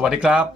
สวัสดีครับ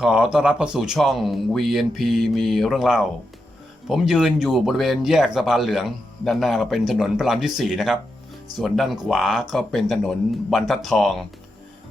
ขอต้อนรับเข้าสู่ช่อง VNP มีเรื่องเล่า ผมยืนอยู่บริเวณแยกสะพานเหลือง ด้านหน้าก็เป็นถนนพระรามที่ 4 นะครับ ส่วนด้านขวาก็เป็นถนนบรรทัดทอง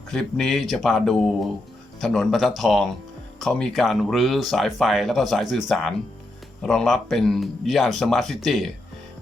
คลิปนี้จะพาดูถนนบรรทัดทอง เขามีการรื้อสายไฟแล้วก็สายสื่อสาร รองรับเป็นย่านสมาร์ทซิตี้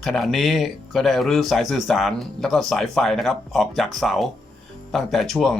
ขณะนี้ก็ได้รื้อสายสื่อสารแล้วก็สายไฟนะครับออกจากเสา ตั้งแต่ช่วง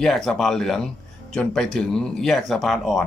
แยกสะพานเหลือง จนไปถึงแยกสะพานอ่อน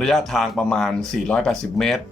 ระยะทางประมาณ 480 เมตร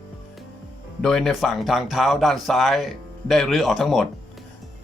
โดยในฝั่งทางเท้าด้านซ้ายได้รื้อออกทั้งหมด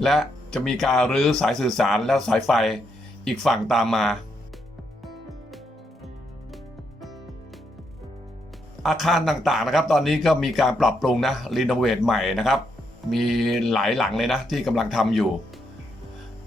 และจะมีการรื้อสายสื่อสารและสายไฟอีกฝั่งตามมา อาคารต่างๆนะครับ ตอนนี้ก็มีการปรับปรุงนะรีโนเวทใหม่นะครับ มีหลายหลังเลยนะที่กำลังทำอยู่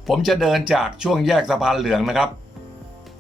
ผมจะเดินจากช่วงแยกสะพานเหลืองนะครับ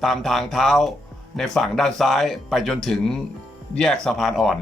ตามทางเท้าในฝั่งด้านซ้ายไปจนถึงแยกสะพานอ่อน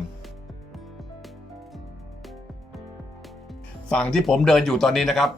ฝั่งที่ผมเดินอยู่ตอนนี้นะครับ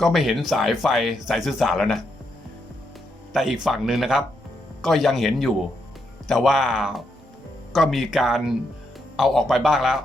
ก็ไม่เห็นสายไฟสายสื่อสารแล้วนะ แต่อีกฝั่งหนึ่งนะครับ ก็ยังเห็นอยู่ แต่ว่าก็มีการเอาออกไปบ้างแล้ว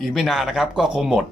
อีกไม่นานนะครับก็คงหมด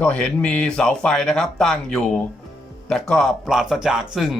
ก็เห็นมีเสาไฟนะครับตั้งอยู่ แต่ก็ปราศจากซึ่ง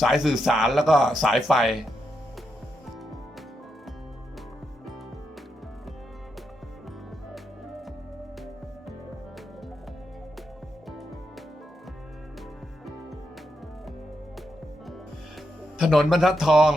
สายสื่อสารแล้วก็สายไฟ ถนนบรรทัดทอง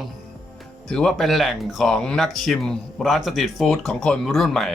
ถือว่าเป็นแหล่งของนักชิมร้านสตรีทฟู้ดของคนรุ่นใหม่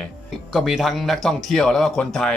ก็มีทั้งนักท่องเที่ยวแล้วก็คนไทย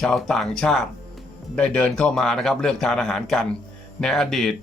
ชาวต่างชาติได้เดินเข้ามานะครับเลือกทานอาหารกัน ในอดีต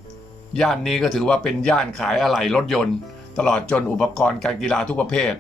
ย่านนี้ก็ถือว่าเป็นย่านขายอะไหล่รถยนต์ ตลอดจนอุปกรณ์การกีฬาทุกประเภท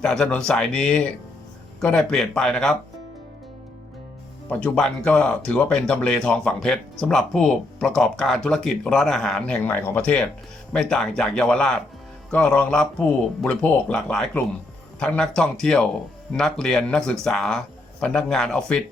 แต่ถนนสายนี้ก็ได้เปลี่ยนไปนะครับ ปัจจุบันก็ถือว่าเป็นทำเลทองฝั่งเพชรสำหรับผู้ประกอบการธุรกิจร้านอาหารแห่งใหม่ของประเทศ ไม่ต่างจากเยาวราช ก็รองรับผู้บริโภคหลากหลายกลุ่ม ทั้งนักท่องเที่ยว นักเรียนนักศึกษา พนักงานออฟฟิศ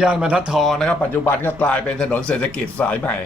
ย่านบรรทัดทองนะครับปัจจุบันก็กลายเป็นถนนเศรษฐกิจสายใหม่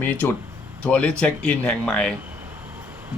มีจุดทัวริสเช็คอินแห่งใหม่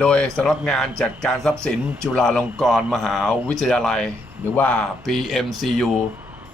โดยสำนักงานจัดการทรัพย์สินจุฬาลงกรณ์มหาวิทยาลัย หรือว่า PMCU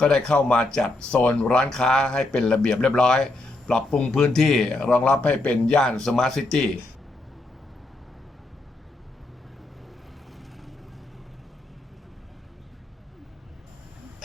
ก็ได้เข้ามาจัดโซนร้านค้าให้เป็นระเบียบเรียบร้อย ปรับปรุงพื้นที่รองรับให้เป็นย่านสมาร์ทซิตี้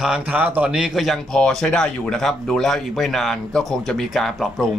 ทางเท้าตอนนี้ก็ยังพอใช้ได้อยู่นะครับ ดูแล้วอีกไม่นานก็คงจะมีการปรับปรุง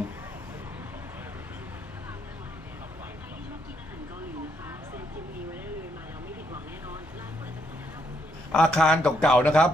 อาคารเก่าๆนะครับ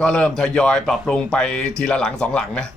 ก็เริ่มทยอยปรับปรุงไปทีละหลังสองหลังนะ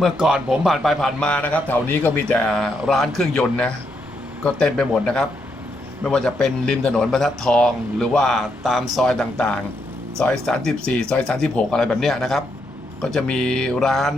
เมื่อก่อนผมผ่านไปผ่านมานะครับแถวนี้ก็มีแต่ร้านเครื่องยนต์นะ ก็เต็มไปหมดนะครับ ไม่ว่าจะเป็นริมถนนบรรทัดทอง หรือว่าตามซอยต่างๆ ซอย 34 ซอย 36 อะไรแบบเนี้ยนะครับ ก็จะมีร้าน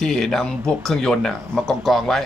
ที่นำพวกเครื่องยนต์นะมากองกองๆไว้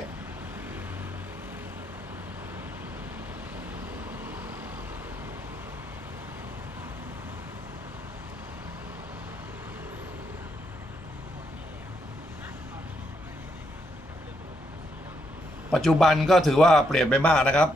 ปัจจุบันก็ถือว่าเปลี่ยนไปมากนะครับ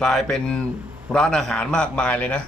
กลายเป็นร้านอาหารมากมายเลยนะ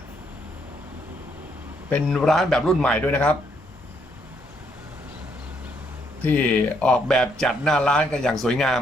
เป็นร้านแบบรุ่นใหม่ด้วยนะครับ ที่ออกแบบจัดหน้าร้านกันอย่างสวยงาม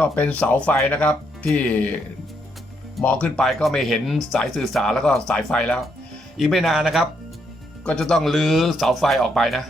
ก็เป็นเสาไฟนะครับที่มองขึ้นไปก็ไม่เห็นสายสื่อสารแล้วก็สายไฟแล้ว อีกไม่นานนะครับ ก็จะต้องลื้อเสาไฟออกไปนะ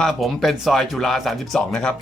ข้ามผมเป็นซอยจุฬา32 นะครับ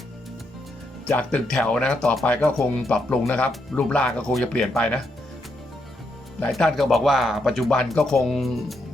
จากตึกแถวนะต่อไปก็คงปรับปรุงนะครับ รูปร่างก็คงจะเปลี่ยนไปนะ หลายท่านก็บอกว่าปัจจุบันก็คง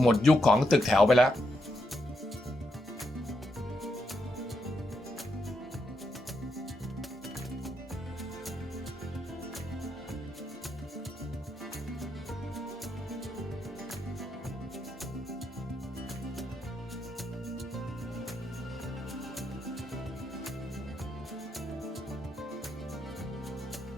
หมดยุคของตึกแถวไปแล้ว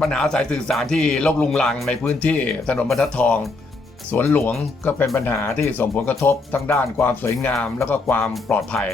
ปัญหาสายสื่อสารที่ลกลุงลังในพื้นที่ถนนบรรทัดทอง สวนหลวงก็เป็นปัญหาที่ส่งผลกระทบทั้งด้านความสวยงาม แล้วก็ความปลอดภัย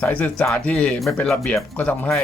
สายสื่อสารที่ไม่เป็นระเบียบก็ทำให้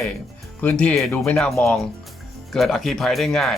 พื้นที่ดูไม่น่ามอง เกิดอัคคีภัยได้ง่าย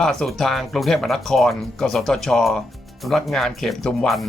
ล่าสุดทางกรุงเทพมหานคร กสทชสำนักงานเขตปทุมวัน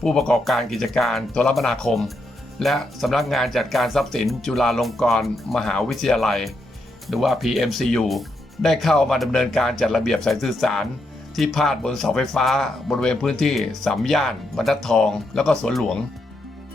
ผู้ประกอบการกิจการโทรคมนาคม และสำนักงานจัดการทรัพย์สินจุฬาลงกรณ์มหาวิทยาลัย หรือว่า PMCU ได้เข้ามาดำเนินการจัดระเบียบสายสื่อสาร ที่พาดบนเสาไฟฟ้า บริเวณพื้นที่สามย่านบรรทัดทอง แล้วก็สวนหลวง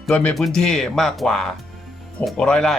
โดยมีพื้นที่มากกว่า 600 ไร่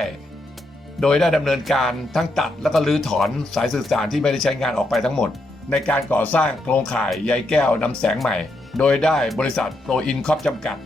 โดยได้ดำเนินการทั้งตัดแล้วก็รื้อถอนสายสื่อสารที่ไม่ได้ใช้งานออกไปทั้งหมด ในการก่อสร้างโครงข่ายใยแก้วนำแสงใหม่ โดยได้บริษัทโปรอินคอปจำกัด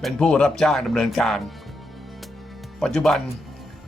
เป็นผู้รับจ้างดำเนินการ ปัจจุบัน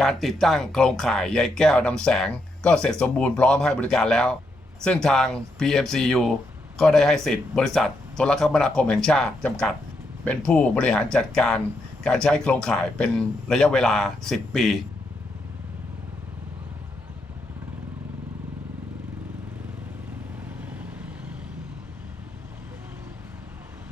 การติดตั้งโครงข่ายใยแก้วนำแสง ก็เสร็จสมบูรณ์พร้อมให้บริการแล้ว ซึ่งทาง PMCU ก็ได้ให้สิทธิ์บริษัทโทรคมนาคมแห่งชาติจำกัด เป็นผู้บริหารจัดการการใช้โครงข่ายเป็นระยะเวลา 10 ปี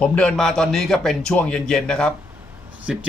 ผมเดินมาตอนนี้ก็เป็นช่วงเย็นๆนะครับ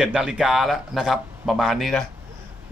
17นาฬิกาแล้วนะครับ ประมาณนี้นะ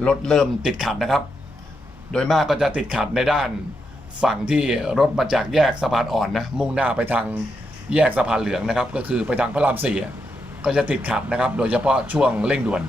รถเริ่มติดขัดนะครับ โดยมากก็จะติดขัดในด้านฝั่งที่รถมาจากแยกสะพานอ่อนนะมุ่งหน้าไปทางแยกสะพานเหลืองนะครับ ก็คือไปทางพระรามสี่ก็จะติดขัดนะครับ โดยเฉพาะช่วงเร่งด่วน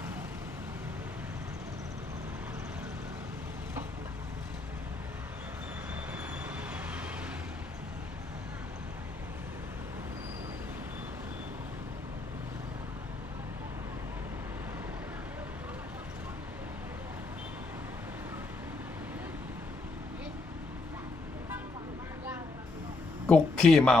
กุ๊กขี้เมา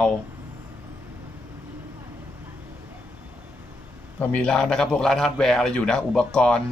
ก็มีร้านนะครับ พวกร้านฮาร์ดแวร์อะไรอยู่นะ อุปกรณ์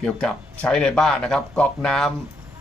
เกี่ยวกับใช้ในบ้านนะครับ ก๊อกน้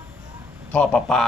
ำท่อประปา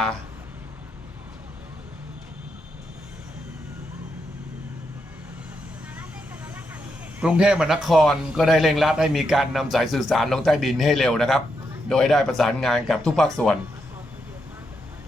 กรุงเทพมหานครก็ได้เร่งรัดให้มีการนำสายสื่อสารลงใต้ดินให้เร็วนะครับ โดยได้ประสานงานกับทุกภาคส่วน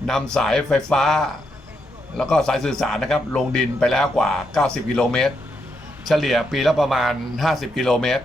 นำสายไฟฟ้า แล้วก็สายสื่อสารนะครับ ลงดินไปแล้วกว่า 90 กิโลเมตร เฉลี่ยปีละประมาณ 50 กิโลเมตร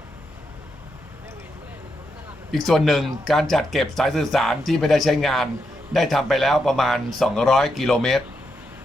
อีกส่วนหนึ่งการจัดเก็บสายสื่อสารที่ไม่ได้ใช้งาน ได้ทำไปแล้วประมาณ 200 กิโลเมตร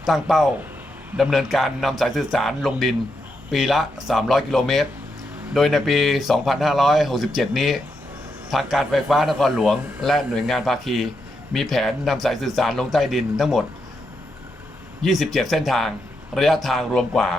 ตั้งเป้าดำเนินการนำสายสื่อสารลงดินปีละ 300 กิโลเมตร โดยในปี 2567 นี้ ทางการไฟฟ้านครหลวง และหน่วยงานภาคี มีแผนนำสายสื่อสารลงใต้ดินทั้งหมด 27 เส้นทาง ระยะทางรวมกว่า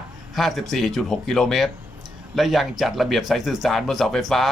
54.6 กิโลเมตร และยังจัดระเบียบสายสื่อสารบนเสาไฟฟ้า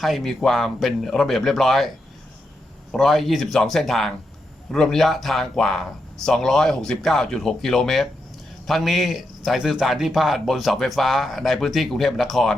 ให้มีความเป็นระเบียบเรียบร้อย 122 เส้นทาง รวมระยะทางกว่า 269.6 กิโลเมตร ทั้งนี้สายสื่อสารที่พาดบนเสาไฟฟ้าในพื้นที่กรุงเทพมหานคร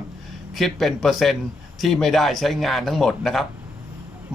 คิดเป็นเปอร์เซ็นต์ที่ไม่ได้ใช้งานทั้งหมดนะครับ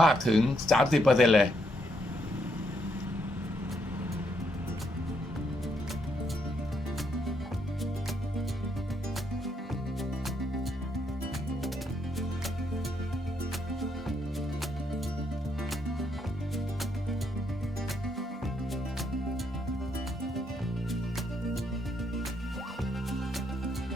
มากถึ ง 30%เลย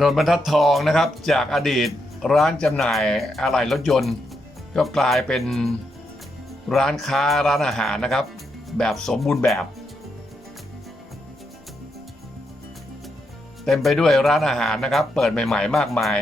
นนบรรทัดทองนะครับ จากอดีตร้านจำหน่ายอะไหล่รถยนต์ ก็กลายเป็นร้านค้าร้านอาหารนะครับ แบบสมบูรณ์แบบ เต็มไปด้วยร้านอาหารนะครับ เปิดใหม่ ๆ มากมาย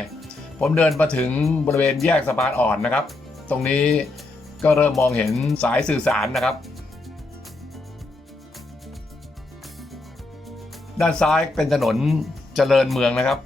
ผมเดินมาถึงบริเวณแยกสะพานอ่อนนะครับ ตรงนี้ก็เริ่มมองเห็นสายสื่อสารนะครับ ด้านซ้ายเป็นถนนเจริญเมืองนะครับ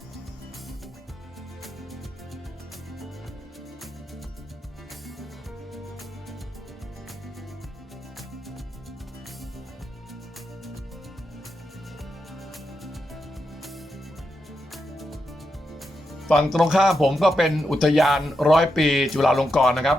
ฝั่งตรงข้ามผมก็เป็นอุทยานร้อยปีจุฬาลงกรณ์นะครับ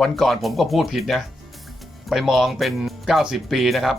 วันก่อนผมก็พูดผิดนะไปมองเป็น 90 ปีนะครับ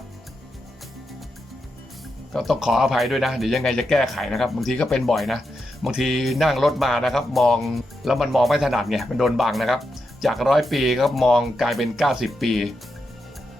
ก็ต้องขออภัยด้วยนะ เดี๋ยวยังไงจะแก้ไขนะครับ บางทีก็เป็นบ่อยนะ บางทีนั่งรถมานะครับ มองแล้วมันมองไม่ถนัดไงมันโดนบังนะครับ จากร้อยปีก็มองกลายเป็น 90 ปี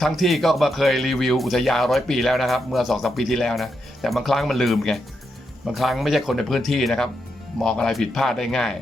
ทั้งที่ก็มาเคยรีวิวอุทยานร้อยปีแล้วนะครับ เมื่อสองสามปีที่แล้วนะ แต่บางครั้งมันลืมไง บางครั้งไม่ใช่คนในพื้นที่นะครับ มองอะไรผิดพลาดได้ง่าย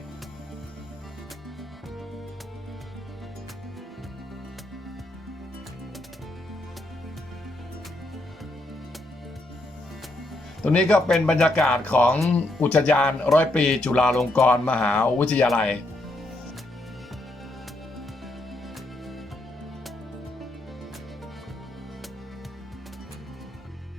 ตรงนี้ก็เป็นบรรยากาศของอุทยานร้อยปีจุฬาลงกรณ์มหาวิทยาลัย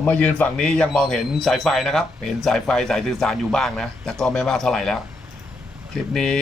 ผมมายืนฝั่งนี้ยังมองเห็นสายไฟนะครับ เห็นสายไฟสายสื่อสารอยู่บ้างนะ แต่ก็ไม่มากเท่าไหร่แล้ว คลิปนี้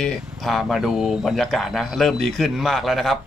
พามาดูบรรยากาศนะ เริ่มดีขึ้นมากแล้วนะครับ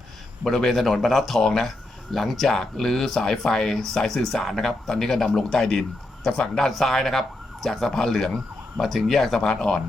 บริเวณถนนบรรทัดทองนะ หลังจากรื้อสายไฟสายสื่อสารนะครับ ตอนนี้ก็นำลงใต้ดินแต่ฝั่งด้านซ้ายนะครับ จากสะพานเหลืองมาถึงแยกสะพานอ่อน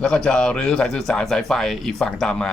แล้วก็จะรื้อสายสื่อสารสายไฟอีกฝั่งตามมา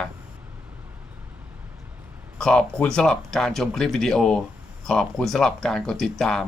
ขอบคุณสำหรับการชมคลิปวิดีโอ ขอบคุณสำหรับการกดติดตาม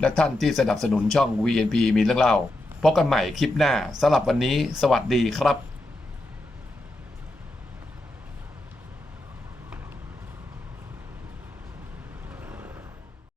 และท่านที่สนับสนุนช่อง VNP มีเรื่องเล่าพบกันใหม่คลิปหน้าสำหรับวันนี้ สวัสดีครับ